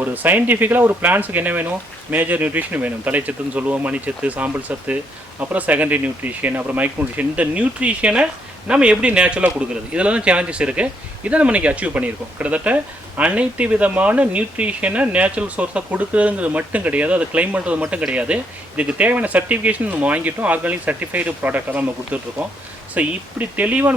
ஒரு சயின்டிஃபிக்கலாக ஒரு பிளான்ஸுக்கு என்ன வேணும்? மேஜர் நியூட்ரிஷன் வேணும். தலைச்சத்துன்னு சொல்லுவோம் மணிச்சத்து சாம்பல் சத்து அப்புறம் செகண்டரி நியூட்ரிஷன் அப்புறம் மைக்ரோ நியூட்ரிஷன் இந்த நியூட்ரிஷனை நம்ம எப்படி நேச்சுரலாக கொடுக்குறது? இதில் தான் சேலஞ்சஸ் இருக்குது இதை நம்ம இன்றைக்கி அச்சீவ் பண்ணியிருக்கோம். கிட்டத்தட்ட அனைத்து விதமான நியூட்ரிஷனை நேச்சுரல் சோர்ஸாக கொடுக்குறதுங்கிறது மட்டும் கிடையாது. அதை கிளைம் பண்ணுறது மட்டும் கிடையாது. இதுக்கு தேவையான சர்டிஃபிகேஷன் நம்ம வாங்கிட்டோம். ஆர்கானிக் சர்டிஃபைடு ப்ராடக்டாக நம்ம கொடுத்துட்ருக்கோம். ஸோ இப்படி தெளிவாக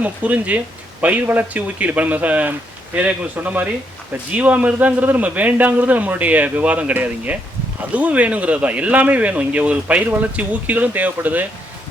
நம்ம புரிஞ்சு பயிர் வளர்ச்சி ஊக்கியில் இப்போ நம்ம ச- சொன்ன மாதிரி இப்போ ஜீவாமிர்தாங்கிறது நம்ம வேண்டாங்கிறது நம்மளுடைய விவாதம் கிடையாதுங்க அதுவும் வேணுங்கிறது தான். எல்லாமே வேணும். இங்கே ஒரு பயிர் வளர்ச்சி ஊக்கிகளும் தேவைப்படுது.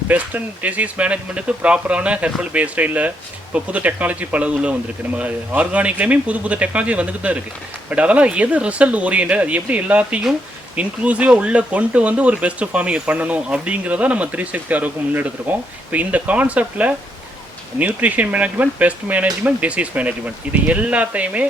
பெஸ்ட் அண்ட் டிசீஸ் மேனேஜ்மெண்ட்டுக்கு ப்ராப்பரான ஹெர்பல் பேஸ்டு இல்லை இப்போ புது டெக்னாலஜி பல உள்ள வந்திருக்கு. நம்ம ஆர்கானிக்லேயுமே புது புது டெக்னாலஜி வந்துட்டு தான் இருக்குது பட் அதெல்லாம் எது ரிசல்ட் ஓரியன்ட் அது எப்படி எல்லாத்தையும் இன்க்ளூசிவாக உள்ளே கொண்டு வந்து ஒரு பெஸ்ட் ஃபார்மிங் பண்ணணும் அப்படிங்கிறத நம்ம த்ரீ சிக்ஸ்டி ஆரோக்கியம் முன்னெடுத்திருக்கோம். இப்போ இந்த கான்செப்டில் nutrition management pest management disease management இது எல்லாத்தையுமே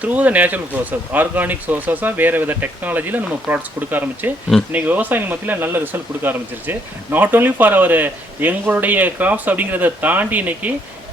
through the natural sources organic சோர்சஸாக வேறு வித டெக்னாலஜியில் நம்ம ப்ராடக்ட்ஸ் கொடுக்க ஆரம்பிச்சு இன்னைக்கு விவசாயிகள் மத்தியில் நல்ல ரிசல்ட் கொடுக்க ஆரம்பிச்சிருச்சு. நாட் only ஃபார் அவர் எங்களுடைய கிராப்ஸ் அப்படிங்கிறத தாண்டி இன்னைக்கு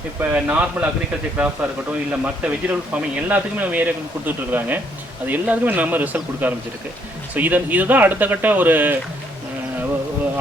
இப்போ நார்மல் அக்ரிகல்ச்சர் கிராப்ஸாக இருக்கட்டும் இல்லை மற்ற வெஜிடபிள் ஃபார்மிங் எல்லாத்துக்குமே நம்ம ஏரியா கொடுத்துட்டு இருக்காங்க அது எல்லாத்துக்குமே நம்ம ரிசல்ட் கொடுக்க ஆரம்பிச்சிருக்கு. ஸோ இதை இதுதான் அடுத்த கட்ட ஒரு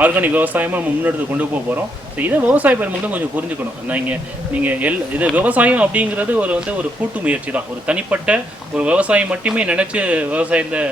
ஆர்கானிக் விவசாயமாக நம்ம முன்னெடுத்து கொண்டு போக போகிறோம் ஸோ இதை விவசாய பெருமக்களும் கொஞ்சம் புரிஞ்சுக்கணும். நீங்கள் நீங்கள் எல் இது விவசாயம் அப்படிங்கிறது ஒரு வந்து ஒரு கூட்டு முயற்சி தான். ஒரு தனிப்பட்ட ஒரு விவசாயம் மட்டுமே நினச்சி விவசாயத்தை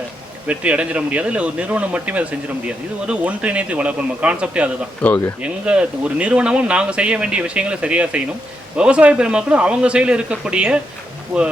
வெற்றி அடைஞ்சிட முடியாது இல்லை ஒரு நிறுவனம் மட்டுமே அதை செஞ்சிட முடியாது. இது ஒரு ஒன்றிணைத்து வளர்க்கணும். கான்செப்டே அதுதான். ஓகே எங்க ஒரு நிறுவனமும் நாங்கள் செய்ய வேண்டிய விஷயங்களை சரியாக செய்யணும். விவசாய பெருமக்களும் அவங்க சைடில் இருக்கக்கூடிய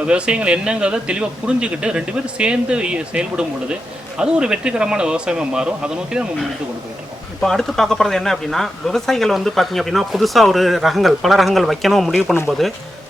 விவசாயங்கள் என்னங்கிறத தெளிவாக புரிஞ்சுக்கிட்டு ரெண்டு பேரும் சேர்ந்து செயல்படும் பொழுது அது ஒரு வெற்றிகரமான விவசாயமாக மாறும். அதை நோக்கி தான் நம்ம முன்னிட்டு கொண்டு போயிட்டு இருக்கோம். இப்போ அடுத்து பார்க்க போகிறது என்ன அப்படின்னா விவசாயிகள் வந்து பார்த்தீங்க அப்படின்னா புதுசாக ஒரு ரகங்கள் பல ரகங்கள் வைக்கணும் முடிவு பண்ணும்போது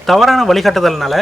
தவறான வழிகாட்டுதல்னால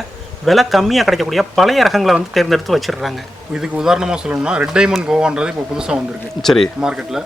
விலை கம்மியாக கிடைக்கக்கூடிய பழைய ரகங்களை வந்து தேர்ந்தெடுத்து வச்சிடுறாங்க. இதுக்கு உதாரணமாக சொல்லணும்னா ரெட் டைமண்ட் கோவான்றது இப்போ புதுசாக வந்திருக்கு சரி. மார்க்கெட்டில்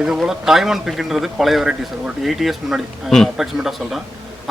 இது போல் தாய்வான் பிங்க்ன்றது பழைய வெரைட்டி சார் ஒரு எயிட் இயர்ஸ் முன்னாடி அப்ராக்சிமேட்டாக சொல்கிறேன்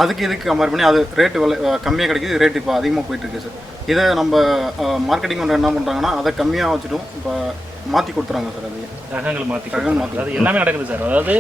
அதுக்கு இதுக்கு கம்பேர் பண்ணி அது ரேட்டு விலை கம்மியாக கிடைக்குது ரேட் இப்போ அதிகமாக போயிட்டு இருக்கு சார் இதை நம்ம மார்க்கெட்டிங் பண்ணுற என்ன பண்ணுறாங்கன்னா அதை கம்மியாக வச்சுட்டும் இப்போ மாற்றி கொடுத்துறாங்க சார் அது ரகங்கள் மாற்றி ரகங்கள் மாத்தி. அதாவது எல்லாமே நடக்குது சார். அதாவது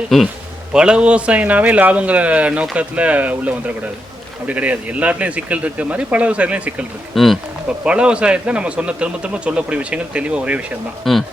பல விவசாயினாவே லாபங்கிற நோக்கத்தில் உள்ளே வந்துடக்கூடாது. அப்படி கிடையாது. எல்லாத்துலேயும் சிக்கல் இருக்க மாதிரி பல விவசாயத்துலையும் சிக்கல் இருக்கு. இப்போ பல விவசாயத்தில் நம்ம சொன்ன திரும்ப திரும்ப சொல்லக்கூடிய விஷயங்கள் தெளிவாக ஒரே விஷயம்தான். ம்.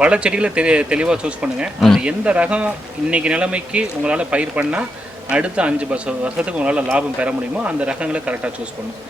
பல செடிகளை தெளி தெளிவாக சூஸ் பண்ணுங்க. அது எந்த ரகம் இன்னைக்கு நிலைமைக்கு உங்களால் பயிர் பண்ணால் அடுத்த அஞ்சு வருஷத்துக்கு உங்களால் லாபம் பெற முடியுமோ அந்த ரகங்களை கரெக்டாக சூஸ் பண்ணும்.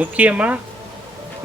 முக்கியமாக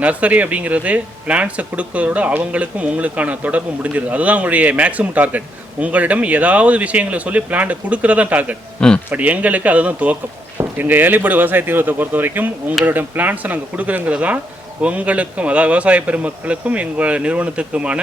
நர்சரி அப்படிங்கிறது பிளான்ஸை கொடுக்கறதோட அவங்களுக்கும் உங்களுக்கான தொடர்பு முடிஞ்சிருது. அதுதான் உங்களுடைய மேக்ஸிமம் டார்கெட் உங்களிடம் ஏதாவது விஷயங்களை சொல்லி பிளான்ட்டை கொடுக்கறதா டார்கெட். பட் எங்களுக்கு அதுதான் துவக்கம். எங்கள் ஏழிப்படு விவசாய தீர்வத்தை பொறுத்த வரைக்கும் உங்களிடம் பிளான்ஸை நாங்கள் கொடுக்குறோங்கிறது தான் உங்களுக்கும் அதாவது விவசாய பெருமக்களுக்கும் எங்கள் நிறுவனத்துக்குமான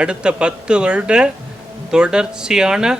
அடுத்த பத்து வருட தொடர்ச்சியான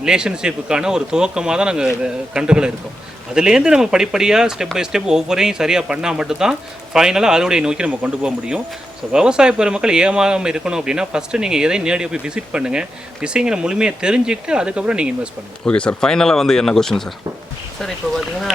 ரிலேஷன்ஷிப்புக்கான ஒரு துவக்கமாக தான் நாங்கள் கன்றுகள் இருக்கோம். அதுலேருந்து நம்ம படிப்படியாக ஸ்டெப் பை ஸ்டெப் ஒவ்வொரையும் சரியாக பண்ணால் மட்டும்தான் ஃபைனலாக அறுவடை நோக்கி நம்ம கொண்டு போக முடியும். ஸோ விவசாய பெருமக்கள் ஏமாறாமல் இருக்கணும் அப்படின்னா ஃபஸ்ட்டு நீங்கள் எதையும் நேரடியாக போய் விசிட் பண்ணுங்கள் விஷயங்களை முழுமையாக தெரிஞ்சுக்கிட்டு அதுக்கப்புறம் நீங்கள் இன்வெஸ்ட் பண்ணுங்கள் ஓகே சார் ஃபைனலாக வந்து என்ன கொஸ்டின் சார் சார் இப்போ பார்த்தீங்கன்னா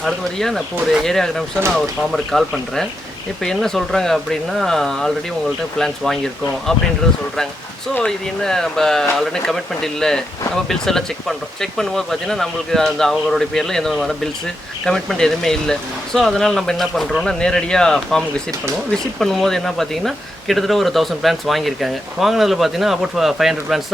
அடுத்த வழியாக நான் இப்போ ஒரு ஏரியா நிமிஷம் நான் ஒரு ஃபார்மருக்கு கால் பண்ணுறேன் இப்போ என்ன சொல்கிறாங்க அப்படின்னா ஆல்ரெடி உங்கள்கிட்ட பிளான்ஸ் வாங்கியிருக்கோம் அப்படின்றத சொல்கிறாங்க ஸோ இது என்ன நம்ம ஆல்ரெடி கமிட்மெண்ட் இல்லை. நம்ம பில்ஸ் எல்லாம் செக் பண்ணுறோம் செக் பண்ணும்போது பார்த்தீங்கன்னா நம்மளுக்கு அந்த அவங்களோட பேரில் எந்த விதமான பில்ஸு கமிட்மெண்ட் எதுவுமே இல்லை. ஸோ அதனால் நம்ம என்ன பண்ணுறோம்னா நேரடியாக ஃபார்முக்கு விசிட் பண்ணுவோம். விசிட் பண்ணும்போது என்ன பார்த்தீங்கன்னா கிட்டத்தட்ட ஒரு தௌசண்ட் பிளான்ஸ் வாங்கியிருக்காங்க. வாங்கினதில் பார்த்தீங்கன்னா அபவுட் ஃபைவ் ஹண்ட்ரட் பிளான்ஸ்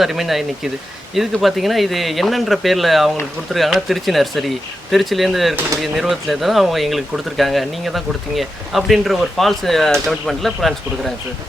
தான் ரிமைன் ஆகி நிற்கிது இதுக்கு பார்த்தீங்கன்னா இது என்னன்ற பேரில் அவங்களுக்கு கொடுத்துருக்காங்கன்னா திருச்சி நர்சரி திருச்சிலேருந்து இருக்கக்கூடிய நிறுவனத்தில் தான் அவங்க எங்களுக்கு கொடுத்துருக்காங்க. நீங்கள் தான் கொடுத்தீங்க. அப்படின்ற ஒரு ஃபால்ஸ் கமிட்மெண்ட்டில் பிளான்ஸ் கொடுக்குறாங்க சார்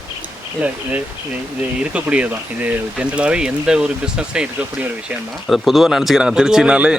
இல்லை இது இது இது இருக்கக்கூடியது தான் இது ஜென்ரலாகவே எந்த ஒரு பிஸ்னஸ்லையும் இருக்கக்கூடிய ஒரு விஷயம் தான் அது பொதுவாக நினச்சிக்கிறாங்க. திருச்சினாலே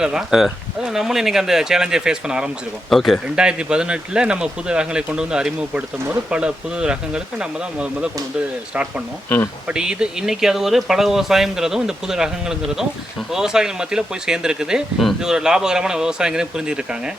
அதான் நம்மளும் இன்னைக்கு அந்த சேலஞ்சை ஃபேஸ் பண்ண ஆரம்பிச்சிருக்கோம். ஓகே. ரெண்டாயிரத்தி பதினெட்டில் நம்ம புது ரகங்களை கொண்டு வந்து அறிமுகப்படுத்தும் போது பல புது ரகங்களுக்கு நம்ம தான் முத முத கொண்டு வந்து ஸ்டார்ட் பண்ணோம். பட் இது இன்னைக்கு அது ஒரு பல விவசாயங்கிறதும் இந்த புது ரகங்களுங்கிறதும் விவசாயிகள் மத்தியில் போய் சேர்ந்துருக்குது. இது ஒரு லாபகரமான விவசாயங்களையும் புரிஞ்சுட்டு இருக்காங்க.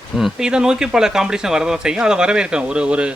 இதை நோக்கி பல காம்படிஷன் வரதான் செய்யும். அதை வரவேற்கிறோம். ஒரு ஒரு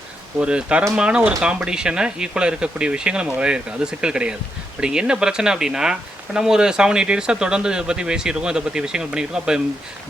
ஒரு தரமான ஒரு காம்படிஷனை ஈக்குவலாக இருக்கக்கூடிய விஷயங்கள் நம்ம வரவேற்கிறோம். அது சிக்கல் கிடையாது. பட் என்ன பிரச்சனை அப்படின்னா இப்போ நம்ம ஒரு செவன் எயிட் இயர்ஸாக தொடர்ந்து இதை பற்றி பேசிகிட்டு இருக்கோம் இதை பற்றி விஷயங்கள் பண்ணிட்டு இருக்கோம். அப்போ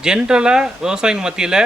ஜென்ரலாக விவசாயிகள் மத்தியில்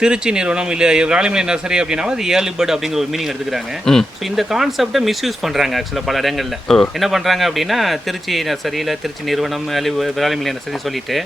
திருச்சி நிறுவனம் இல்லை ராலிமலை நர்சரி அப்படின்னா அது ஏர்லி பேர்ட் அப்படிங்கிற ஒரு மீனிங் எடுத்துக்கிறாங்க. ஸோ இந்த கான்செப்டை மிஸ்யூஸ் பண்ணுறாங்க ஆக்சுவலாக பல இடங்கள்ல. என்ன பண்ணுறாங்க அப்படின்னா திருச்சி நர்சரி இல்லை திருச்சி நிறுவனம் விராலிமலை நர்சரி சொல்லிட்டு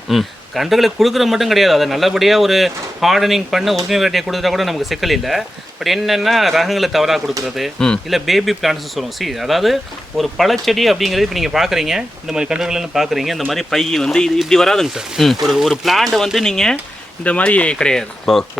கன்றுகளை கொடுக்குறது மட்டும் கிடையாது. அதை நல்லபடியாக ஒரு ஹார்டனிங் பண்ண ஒரிஜினல் வெரைட்டியை கொடுத்தா கூட நமக்கு சிக்கல் இல்லை. பட் என்னென்னா ரகங்களை தவறாக கொடுக்குறது இல்லை பேபி பிளான்ட்ஸ் சொல்லுவோம். சி அதாவது ஒரு பழச்செடி அப்படிங்கிறது இப்போ நீங்கள் பார்க்குறீங்க இந்த மாதிரி கன்றுகள்லாம் பார்க்குறீங்க இந்த மாதிரி பை வந்து இது இப்படி வராதுங்க சார். ஒரு ஒரு பிளான்ட்டை வந்து நீங்கள் இந்த மாதிரி கிடையாது.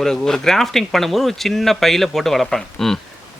ஒரு ஒரு கிராஃப்டிங் பண்ணும்போது ஒரு சின்ன பையில போட்டு வளர்ப்பாங்க.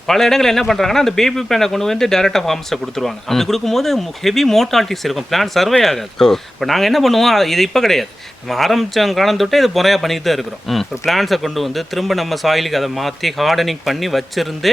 பல இடங்கள் என்ன பண்ணுறாங்கன்னா அந்த பேபி பிளானை கொண்டு வந்து டேரெக்டாக ஃபார்ம்ஸில் கொடுத்துருவாங்க. அப்படி கொடுக்கும்போது ஹெவி மோட்டாலிட்டிஸ் இருக்கும். பிளான் சர்வே ஆகாது. இப்போ நாங்கள் என்ன பண்ணுவோம் இது இப்போ கிடையாது. நம்ம ஆரம்பிச்ச காலம் தொட்டே இது முறையாக பண்ணிட்டு தான் இருக்கிறோம். ஒரு பிளான்ஸை கொண்டு வந்து திரும்ப நம்ம சாயிலுக்கு அதை மாற்றி ஹார்டனிங் பண்ணி வச்சிருந்து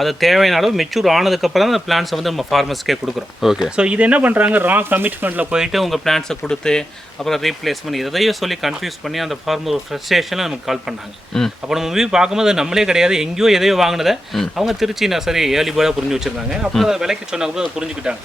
அது தேவையான மெச்சூர் ஆனதுக்கப்புறம் அந்த பிளான்ஸை வந்து நம்ம ஃபார்மர்ஸ்க்கே கொடுக்குறோம். ஓகே ஸோ இது என்ன பண்ணுறாங்க ரா கமிட்மெண்ட்டில் போயிட்டு உங்கள் பிளான்ஸை கொடுத்து அப்புறம் ரீப்ளேஸ்மெண்ட் எதையோ சொல்லி கன்ஃபியூஸ் பண்ணி அந்த ஃபார்மர் ஃப்ரஸ்ட்ரேஷனில் நமக்கு கால் பண்ணாங்க. அப்போ நம்ம போய் பார்க்கும்போது நம்மளே கிடையாது. எங்கேயோ எதையோ வாங்கினதை அவங்க திருச்சி நர்சரி ஏர்லி பேர்டாக புரிஞ்சு வச்சிருந்தாங்க. அப்புறம் அதை விலைக்கு சொன்னபோது அதை புரிஞ்சுக்கிட்டாங்க.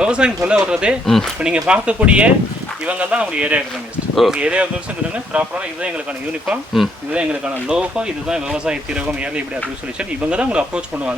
விவசாயம் சொல்ல வர்றது இப்போ நீங்கள் பார்க்கக்கூடிய இவங்க தான் நம்மளுடைய ஏரியா எக்கனாமிஸ்ட் ஏரியா எக்கனாமிஸ்ட்ங்கிறவங்க ப்ராப்பரான இதுதான் எங்களுக்கான யூனிஃபார்ம் இதுதான் எங்களுக்கான லோகோ இதுதான் விவசாய திரகம் ஏர்லி இப்படி அக்ரிசொல்யூஷன் இவங்க தான் உங்களை அப்ரோச் பண்ணுவாங்க.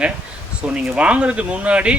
ஸோ நீங்கள் வாங்குறதுக்கு முன்னாடி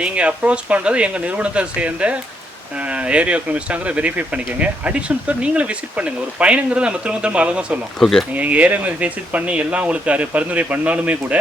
நீங்கள் அப்ரோச் பண்ணுறது எங்கள் நிறுவனத்தை சேர்ந்த ஏரியா எக்கனாமிஸ்டாங்கிற வெரிஃபை பண்ணிக்கோங்க. அடிஷனல் பேர் நீங்களே விசிட் பண்ணுங்கள் ஒரு பயணங்கிறது நம்ம திரும்ப திரும்ப அதை தான் சொல்லலாம் ஓகே நீங்கள் எங்கள் ஏரியா விசிட் பண்ணி எல்லாம் உங்களுக்கு அறி பரிந்துரை பண்ணாலுமே கூட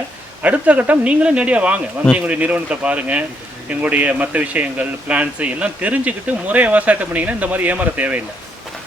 அடுத்த கட்டம் நீங்களே நேரடியாக வாங்க. வந்து எங்களுடைய நிறுவனத்தை பாருங்கள் எங்களுடைய மற்ற விஷயங்கள் பிளான்ஸு எல்லாம் தெரிஞ்சுக்கிட்டு முறை விவசாயத்தை பண்ணிங்கன்னா இந்த மாதிரி ஏமாற தேவையில்லை.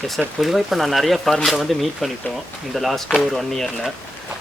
எஸ் சார் பொதுவாக இப்போ நான் நிறைய ஃபார்மரை வந்து மீட் பண்ணிட்டோம் இந்த லாஸ்ட்டு ஒரு ஒன் இயரில்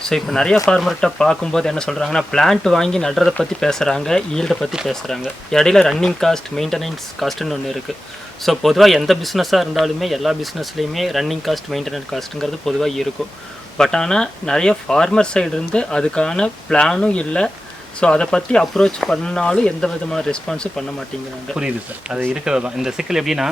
ஸோ இப்போ நிறைய ஃபார்மர்கிட்ட பார்க்கும்போது என்ன சொல்கிறாங்கன்னா பிளான்ட் வாங்கி நடுறதை பற்றி பேசுகிறாங்க ஈல்டை பற்றி பேசுகிறாங்க இடையில ரன்னிங் காஸ்ட் மெயின்டெனன்ஸ் காஸ்ட்டுன்னு ஒன்று இருக்குது ஸோ பொதுவாக எந்த பிஸ்னஸாக இருந்தாலுமே எல்லா பிஸ்னஸ்லேயுமே ரன்னிங் காஸ்ட் மெயின்டெனன்ஸ் காஸ்ட்டுங்கிறது பொதுவாக இருக்கும். பட் ஆனால் நிறைய ஃபார்மர் சைடு இருந்து அதுக்கான பிளானும் இல்லை ஸோ அதை பற்றி அப்ரோச் பண்ணாலும் எந்த விதமான ரெஸ்பான்ஸும் பண்ண மாட்டேங்கிறாங்க. புரியுது சார் அது இருக்கிறது தான். இந்த சிக்கல் எப்படின்னா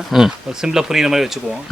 ஒரு சிம்பிளாக புரியுற மாதிரி வச்சுக்குவோம்.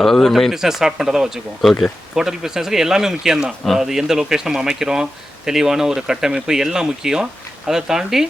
அதாவது ஹோட்டல் பிஸ்னஸ் ஸ்டார்ட் பண்ணுறதா வச்சுக்குவோம். ஓகே. ஹோட்டல் பிஸ்னஸுக்கு எல்லாமே முக்கியம் தான். அதாவது எந்த லொக்கேஷன் நம்ம அமைக்கிறோம் தெளிவான ஒரு கட்டமைப்பு எல்லாம் முக்கியம். அதை தாண்டி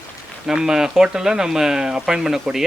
நம்ம ஹோட்டலில் நம்ம அப்பாயின்ட் பண்ணக்கூடிய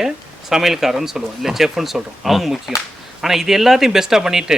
சமையல்காரன்னு சொல்லுவோம் இல்லை செஃப்னு சொல்கிறோம் அவங்க முக்கியம். ஆனால் இது எல்லாத்தையும் பெஸ்ட்டாக பண்ணிவிட்டு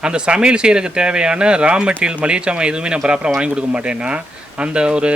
அந்த சமையல் செய்கிறதுக்கு தேவையான ரா மெட்டீரியல் மளிகை சாமான் எதுவுமே நான் ப்ராப்பராக வாங்கி கொடுக்க மாட்டேன்னா அந்த ஒரு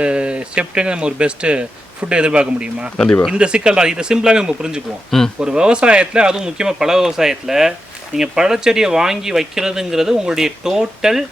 செப்டேங்க நம்ம ஒரு பெஸ்ட்டு ஃபுட் எதிர்பார்க்க முடியுமா. இந்த சிக்கல் தான். இதை சிம்பிளாகவே நம்ம புரிஞ்சுக்குவோம். ஒரு விவசாயத்தில் அதுவும் முக்கியமாக பழ விவசாயத்தில் நீங்கள் பழச்செடியை வாங்கி வைக்கிறதுங்கிறது உங்களுடைய டோட்டல்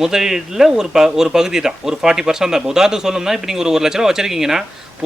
முதலீட்டில் ஒரு ப ஒரு பகுதி தான் ஒரு ஃபார்ட்டி பர்சன்ட் தான். உதாரணத்துக்கு சொல்லணும்னா இப்போ நீங்கள் ஒரு ஒரு லட்ச ரூபா வச்சிருக்கீங்கன்னா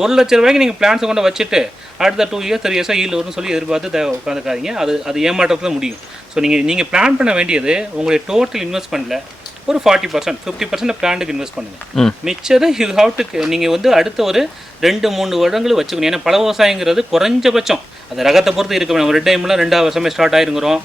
ஒரு லட்ச ரூபாய்க்கு நீங்கள் பிளான்ஸை கொண்டு வச்சுட்டு அடுத்த டூ இயர்ஸ் த்ரீ இயர்ஸாக ஈல் வரும்னு சொல்லி எதிர்பார்த்து உட்காந்துக்காதீங்க அது அது ஏமாற்றத்தில் முடியும். ஸோ நீங்கள் நீங்கள் பிளான் பண்ண வேண்டியது உங்களுடைய டோட்டல் இன்வெஸ்ட்மெண்ட்டில் ஒரு ஃபார்ட்டி பர்சன்ட் ஃபிஃப்டி பர்சன்ட் பிளான்ட்டுக்கு இன்வெஸ்ட் பண்ணுங்கள் மிச்சதை யூ ஹாவ் டு நீங்கள் வந்து அடுத்த ஒரு ரெண்டு மூணு வருடங்கள் வச்சுக்கணும். ஏன்னா பல விவசாயங்கிறது குறைஞ்சபட்சம். அது ரகத்தை பொறுத்து இருக்கு நம்ம ரெட் டைம்லாம் ரெண்டாவது வருஷமே ஸ்டார்ட் ஆயிருங்கிறோம்.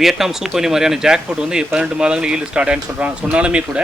வியட்நாம் சூப்பர் மாதிரியான ஜாக் ஃப்ரூட் வந்து பதினெட்டு மாதங்கள் ஈல்டு ஸ்டார்ட் ஆயின்னு சொல்கிறான் சொன்னாலுமே கூட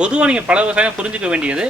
பொதுவாக நீங்கள் பல விவசாயம் புரிஞ்சுக்க வேண்டியது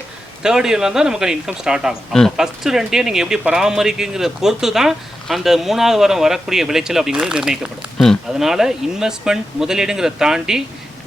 தேர்ட் இயர்ல தான் நமக்கு இன்கம் ஸ்டார்ட் ஆகும். அப்போ ஃபஸ்ட்டு ரெண்டு இயர் நீங்கள் எப்படி பராமரிக்குங்கிறத பொறுத்து தான் அந்த மூணாவது வாரம் வரக்கூடிய விளைச்சல் அப்படிங்கிறது நிர்ணயிக்கப்படும். அதனால இன்வெஸ்ட்மெண்ட் முதலீடுங்கிறத தாண்டி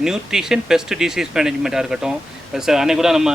நியூட்ரிஷன் பெஸ்ட் டிசீஸ் மேனேஜ்மெண்ட்டாக இருக்கட்டும் அன்னைக்கு கூட நம்ம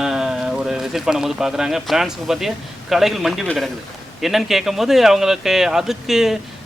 ஒரு விசிட் பண்ணும்போது பார்க்குறாங்க பிளான்ஸுக்கு பற்றி கடைகள் மண்டி போய் கிடக்குது. என்னன்னு கேட்கும்போது அவங்களுக்கு அதுக்கு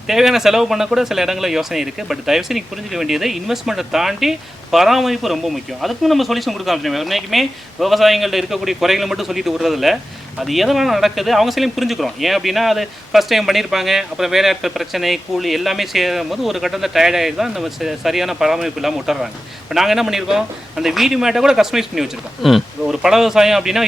தேவையான செலவு பண்ண கூட சில இடங்களில் யோசனை இருக்குது பட் தயவுசெய்து நீங்கள் புரிஞ்சுக்க வேண்டியது இன்வெஸ்ட்மெண்ட்டை தாண்டி பராமரிப்பு ரொம்ப முக்கியம். அதுக்கும் நம்ம சொல்யூஷன் கொடுக்க ஆரம்பிச்சோம் என்றைக்குமே விவசாயிகள்ட்ட இருக்கக்கூடிய குறைகளை மட்டும் சொல்லிட்டு விடுறதில்ல. அது எதனால நடக்குது அவங்க சிலையும் புரிஞ்சுக்கிறோம். ஏன் அப்படின்னா அது ஃபஸ்ட் டைம் பண்ணியிருப்பாங்க அப்புறம் வேலை இருக்கிற பிரச்சனை கூலி எல்லாமே சேரும் போது ஒரு கட்டத்தில் டயர்ட் ஆகி தான் ச- சரியான பராமரிப்பு இல்லாமல் விட்டுறாங்க. இப்போ நாங்கள் என்ன பண்ணியிருக்கோம் அந்த வீடியோ மேட்டை கூட கஸ்டமைஸ் பண்ணி வச்சுருக்கோம். ஒரு பழ விவசாயம் அப்படின்னா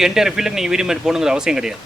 என்டையர் ஃபீல்டுக்கு நீங்கள் வீடியோ மேட் போகணுங்கிற அவசியம் கிடையாது.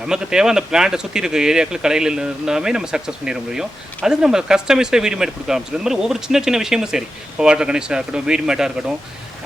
நமக்கு தேவை அந்த பிளான்ட்டை சுற்றி இருக்க ஏரியாக்கள் கடையில் இருந்தாலுமே நம்ம சக்ஸஸ் பண்ணிட முடியும். அதுக்கு நம்ம கஸ்டமைஸில் வீடு மேட் கொடுக்க ஆரம்பிச்சிடும் இந்த மாதிரி ஒவ்வொரு சின்ன சின்ன விஷயமும் சரி. இப்போ வாட்டர் கனெக்ஷனாக இருக்கட்டும் வீடு மேட்டாக இருக்கட்டும்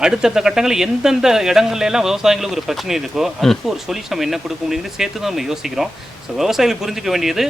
அடுத்தடுத்த கட்டங்களில் எந்தெந்த இடங்கள்ல எல்லாம் விவசாயிகளுக்கு ஒரு பிரச்சனை இருக்கோ அதுக்கு ஒரு சொல்யூஷன் நம்ம என்ன கொடுக்க முடியுங்கிறது சேர்த்து தான் நம்ம யோசிக்கிறோம். ஸோ விவசாயிகள் புரிஞ்சிக்க வேண்டியது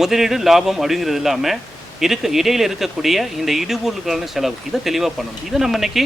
முதலீடு லாபம் அப்படிங்கிறது இல்லாமல் இருக்க இடையில் இருக்கக்கூடிய இந்த இடுபொருளுக்கான செலவு. இதை தெளிவாக பண்ணணும். இதை நம்ம இன்னைக்கு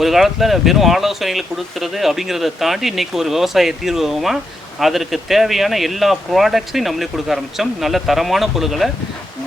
ஒரு காலத்தில் வெறும் ஆலோசனைகளை கொடுக்கறது அப்படிங்கிறத தாண்டி இன்னைக்கு ஒரு விவசாய தீர்வமாக அதற்கு தேவையான எல்லா ப்ராடக்ட்ஸையும் நம்மளே கொடுக்க ஆரம்பித்தோம் நல்ல தரமான பொருட்களை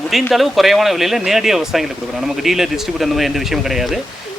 முடிந்த அளவு குறைவான விலையில் நேரடியாக விவசாயிகளுக்கு கொடுக்குறோம். நமக்கு டீலர் டிஸ்ட்ரிபியூட் அந்த மாதிரி எந்த விஷயம் கிடையாது.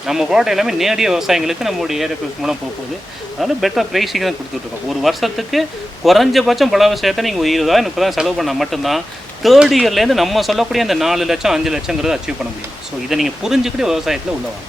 நம்ம ப்ராடக்ட் எல்லாமே நேரடியாக விவசாயிகளுக்கு நம்மளுடைய ஏரியா மூலம் போக போகுது. அதனால் பெட்டர் ப்ரைஸிங் தான் கொடுத்துட்ருக்கோம் ஒரு வருஷத்துக்கு குறைஞ்சபட்சம் பல விஷயத்தை நீங்கள் இருபதாயிரம் முப்பதாயிரம் செலவு பண்ணால் மட்டும்தான் தேர்ட் இயர்லேருந்து நம்ம சொல்லக்கூடிய அந்த நாலு லட்சம் அஞ்சு லட்சங்கிறத அச்சீவ் பண்ண முடியும். ஸோ இதை நீங்கள் புரிஞ்சுக்கிட்டு விவசாயத்தில் உள்ள வாங்க.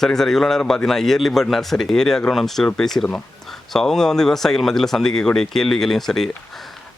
சரிங்க சார். இவ்வளோ நேரம் பார்த்தீங்கன்னா இயர்லி பர்ட் நர்சரி ஏரியா அக்ரோனமிஸ்டோட பேசியிருந்தோம். ஸோ அவங்க வந்து விவசாயிகள் மத்தியில் சந்திக்கக்கூடிய கேள்விகளையும் சரி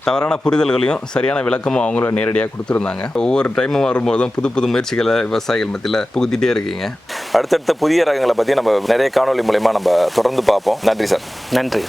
தவறான புரிதல்களையும் சரியான விளக்கமும் அவங்கள நேரடியாக கொடுத்துருந்தாங்க. ஒவ்வொரு டைமும் வரும்போதும் புது புது முயற்சிகளை விவசாயிகள் மத்தியில் புகுத்திட்டே இருக்கீங்க. அடுத்தடுத்த புதிய ரகங்களை பற்றி நம்ம நிறைய காணொலி மூலயமா நம்ம தொடர்ந்து பார்ப்போம். நன்றி சார். நன்றி.